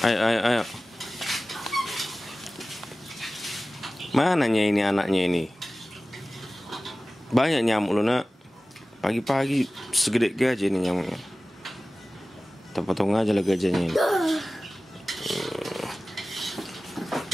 Ayo, ayo, ayo. Mananya ini anaknya ini? Banyak nyamuk lu nak. Pagi-pagi segede gajah ini nyamuknya. Kita potong aja lah gajahnya ini.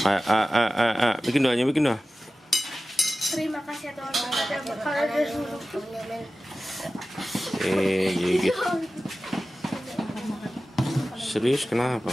Ayo, ayo, ayo, ayo, ayo. Bikin doanya, bikin doa. Terima kasih ya teman-teman. Kalau ada suruh Eh, gigit. Serius kenapa?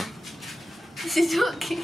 Si Joki.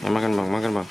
Ya, makan bang, makan bang.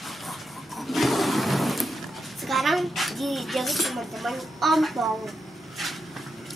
Sekarang dijadi teman-teman ompong.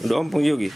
Udah ompong Yogi.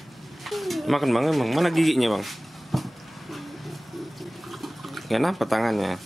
Makan bang emang. Mana giginya bang? Kenapa tangannya?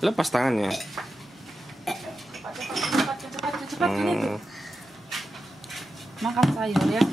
Lepas tangannya. Cepat, cepat, cepat, cepat, cepat, ini tuh. Hmm. Makan sayur ya.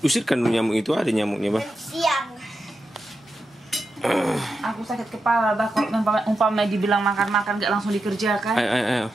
Usirkan dulu nyamuk itu ada nyamuknya bang. Aku sakit kepala, bah kalau umpama, umpama dibilang makan-makan gak langsung dikerjakan. Ayo, ayo, ayo.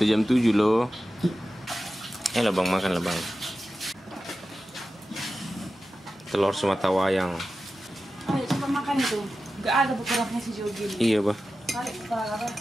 Udah jam 7 loh. Eh lah bang, makan lah bang. Telur semata wayang. Ayo cepat makan itu. Gak ada beberapa si Jogi. Iya bah. Tarik kepala, bah.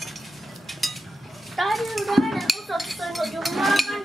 Tadi udah ada aku satu sendok juga makan.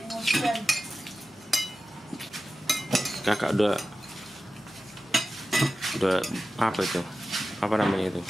Kakak udah udah apa itu? Apa namanya itu?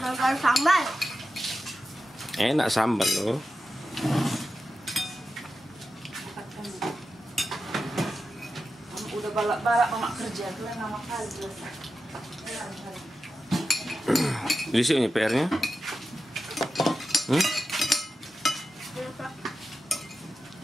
Makan sambal. Enak sambal loh. Udah balak-balak mama kerja, kalian nama kali. Di sini PR-nya? Hmm?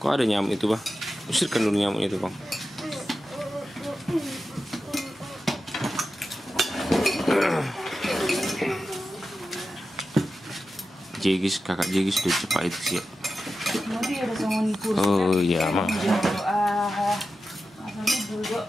Kok ada nyamuk itu, Bang? Usirkan dulu nyamuk itu, Bang. Jegis, kakak Jegis udah cepat itu siap. Mau dia udah sama kursi. Oh iya. Ah, libur kok.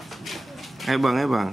Ayo bang, ayo bang.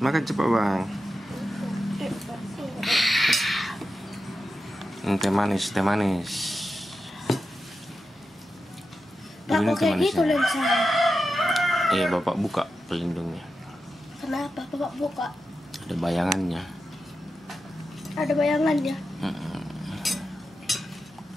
Makan cepat bang. Hmm, teh manis, teh manis. Aku kayak gitu. Iya bapak buka pelindungnya. Kenapa bapak buka? Ada bayangannya. Ada bayangannya.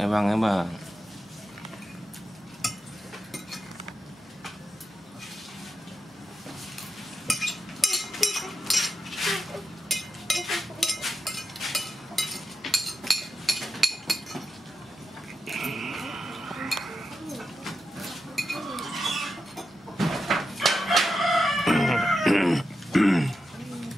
Eh bang, eh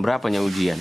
berapanya ujian?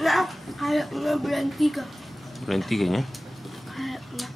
Nah, kayaknya bulan tiga. Bulan tiganya? Kayaknya.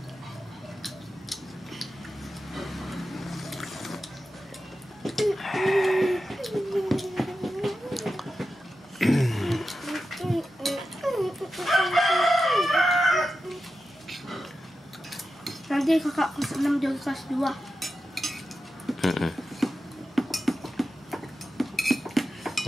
Nanti kakak kelas 6 jadi kelas 2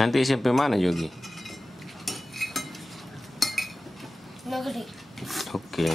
Nanti SMP mana Yogi? Negeri Oke,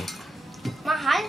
Mahal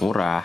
murah.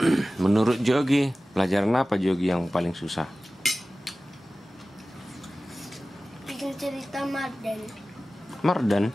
Menurut Jogi, pelajaran apa Jogi yang paling susah? Bikin cerita Marden Mardan,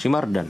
si Mardan.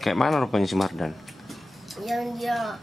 Kayak mana rupanya si Mardan? Yang dia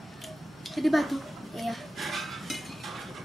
Jadi batu Iya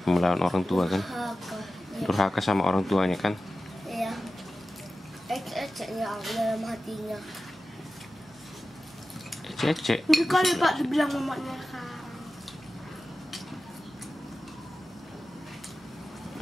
Melawan orang tua kan? Haka Durhaka sama orang tuanya kan? Iya Ecek-eceknya dalam hatinya Ece-ece. Udah kali pak dibilang mamanya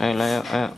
Ayo, ayo, ayo.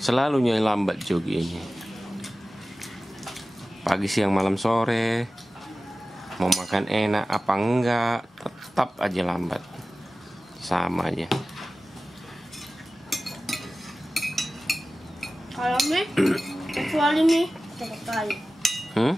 Selalunya lambat Jogi ini. Pagi, siang, malam, sore. Mau makan enak apa enggak tetap aja lambat sama aja Kalau mie, kecuali mie, cepat kali. hmm?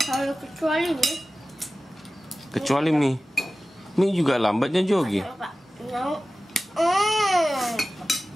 Kalau kecuali mie, kecuali mie mie juga lambatnya jogi. Hmm.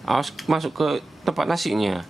awas masuk ke tempat nasinya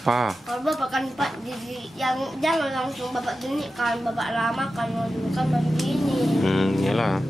apa kalau bapak kan pak jadi yang jangan langsung bapak gini kan bapak lama kan mau dulu kan baru gini. hmm iyalah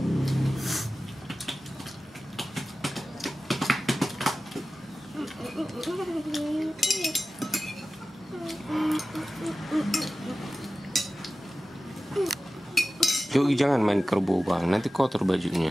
Jogi jangan main kerbau bang, nanti kotor bajunya.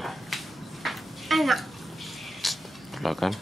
Enak. Lah kan,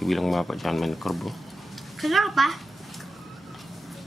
dibilang bapak jangan main kerbau. Kenapa?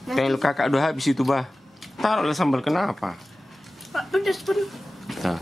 Telu kakak udah habis itu bah. Taruhlah sambal kenapa? Pak pedas pun Nah,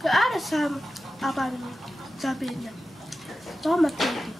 gak ada sam apa cabenya. Tomat lagi.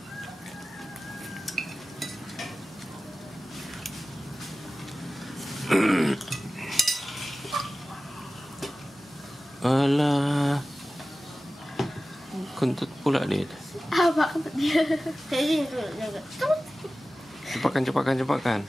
alah, kentut pula dia. Apa dia? Kayak gini tuh jaga. Tut. Cepatkan, cepatkan, cepatkan.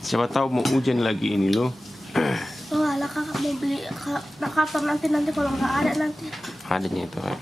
Siapa tahu mau hujan lagi ini loh. Oh alah kakak mau beli ka- nak kapan nanti nanti kalau nggak ada nanti. Adanya itu. eh.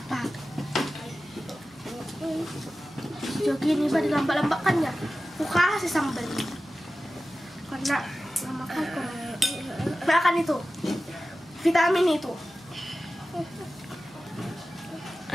Cepat. Jogi ini bah dilambat-lambatkan ya. Aku kasih sambal. Karena lama kan makan itu. Vitamin itu.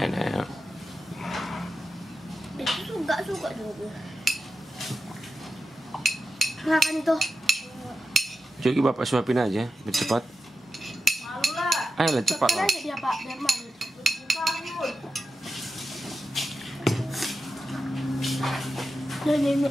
Enak ya. Itu suka juga. Makan itu. Jogi bapak suapin aja, biar cepat. Malu lah. Ayolah cepat lah. dia pak biar malu. Dan ini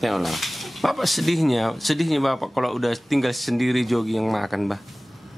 Tengoklah. Bapak sedihnya, sedihnya bapak kalau udah tinggal sendiri Jogi yang makan bah.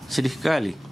Sedih kali.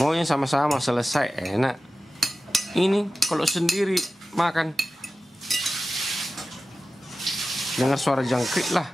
Maunya sama-sama selesai enak. Ini kalau sendiri makan dengar suara jangkrik lah.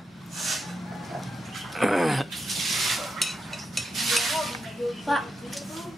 Pak,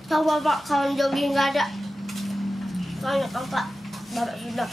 tahu bapak kawan jogging nggak ada. Soalnya kan pak, bapak sudah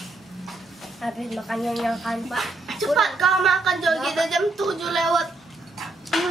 habis makannya yang kan pak. Cepat kau makan jogging itu jam 7 lewat 6.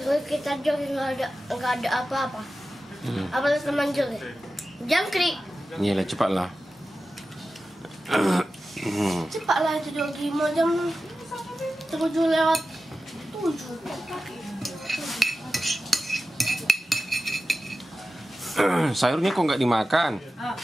Jadi kita jogging nggak ada nggak ada apa-apa. Hmm. Apalagi teman jogging. Jangkrik. Iyalah cepatlah. Cepatlah itu jogging mau jam 7 lewat 7. Sayurnya kok nggak dimakan? Ah,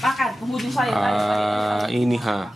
makan penghujung saya. Ayo, ayo, ayo. Ah, ini ha.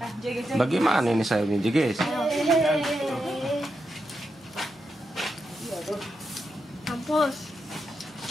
Bagaimana ini sayurnya, Jeges? Kampus.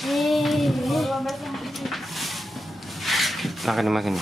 Hei. Makan makan.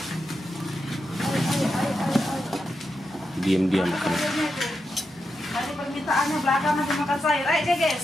Diam-diam makan. Tadi permintaannya belakang nanti makan sayur. Ayo, Jeges.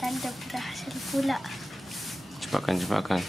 Tanda berhasil pula. Cepatkan, cepatkan.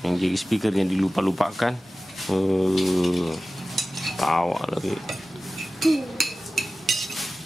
Yang jadi speaker yang dilupa-lupakan. Uh, tawa lagi.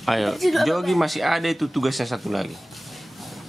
Ayo, Jogi masih ada itu tugasnya satu lagi.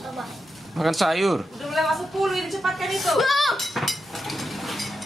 Apa? Makan sayur. Udah mulai masuk 10 ini cepatkan itu.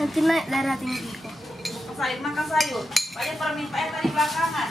Nanti naik darah tinggi kok. Makan sayur, makan sayur. Banyak permintaan tadi belakangan.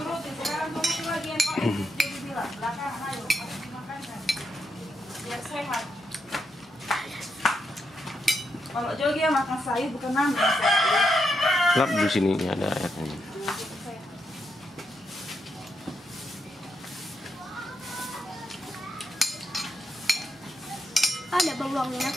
Turutin, sekarang turutin lagi yang kau jadi bilang. Belakangan, ayo. Dimakankan. Biar sehat. Kalau Jogi yang makan sayur bukan nambah sayur. Lap di sini ini ada airnya. Bawangnya.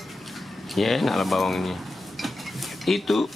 Ya, enaklah bawang ini. Itu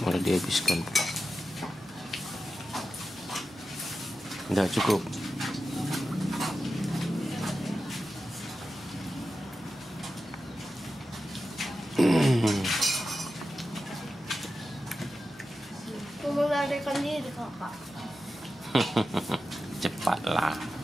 malah dihabiskan. Udah cukup. Melarikan diri kakak. Cepatlah.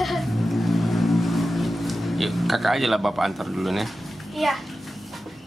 Yuk, kakak aja lah bapak antar dulu nih. Iya,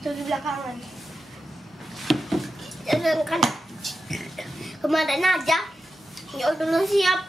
dari belakangan. Jangan ya, kan kemarin aja, ya, jauh dulu siap.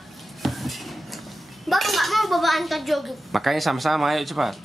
Bapak nggak mau bapak antar jogging. Makanya sama-sama, ayo cepat.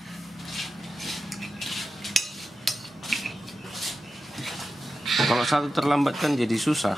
Kalau satu terlambat kan jadi susah.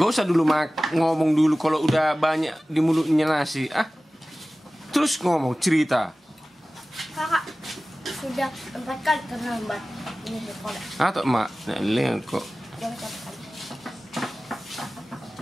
Gak usah dulu mak ngomong dulu kalau udah banyak di mulutnya nasi. Ah, terus ngomong cerita. kakak sudah empat kali terlambat ini sekolah. Atau mak, nah, lihat kok.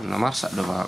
Nah, masak dah pak.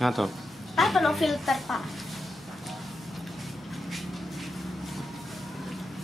Atau Apa no filter pak?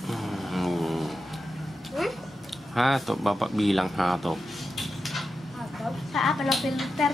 hmm. Hmm? Bapak bilang atau Atau apa no filter?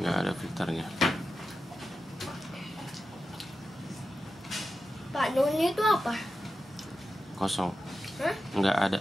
nggak ada filternya. Pak Nuni itu apa? Kosong. Hah? Nggak ada.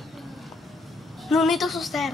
Nuni itu suster.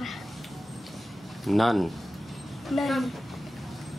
None. Non.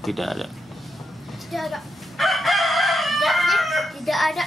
Tidak ada. Tidak ada. Tidak, tidak ada.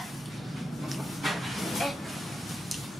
Eh,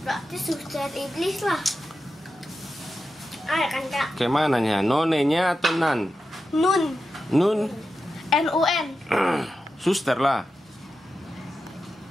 berarti suster iblis lah. Ada kan kak? Kayak mananya? Nonenya atau nan? Nun. Nun. N U N. Suster lah.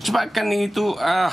Cepatkan itu. Ah,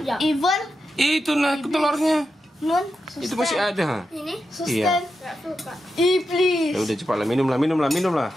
Udah. Evil. itu nah telurnya. Nun. Itu masih ada. Ini Iya. suster. Gak suka. Iblis. Ya udah cepatlah minumlah, minumlah, minumlah.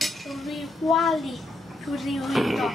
Suri wali. Suri wito.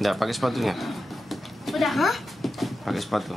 Udah pakai sepatunya. Udah, hah? Pakai sepatu.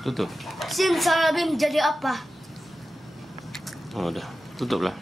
Tutup. Simsalabim jadi apa? Oh, udah. Tutuplah.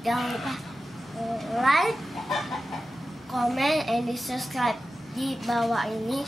Jangan lupa like, comment, and subscribe di bawah ini.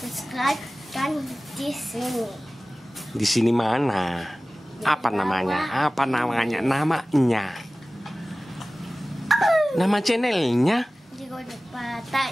Subscribe kan di sini. Di sini mana? Apa namanya? Apa namanya? Namanya. Nama channelnya?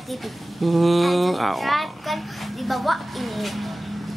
TV. Hmm, oh. kan di bawah ini.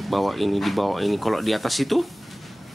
Bawa ini di bawah ini. Kalau di atas itu?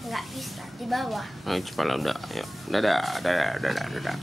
Nggak bisa di bawah. Ayo cepatlah udah. Ayo. Dadah, dadah, dadah, dadah.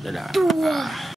Dadah. Tuh.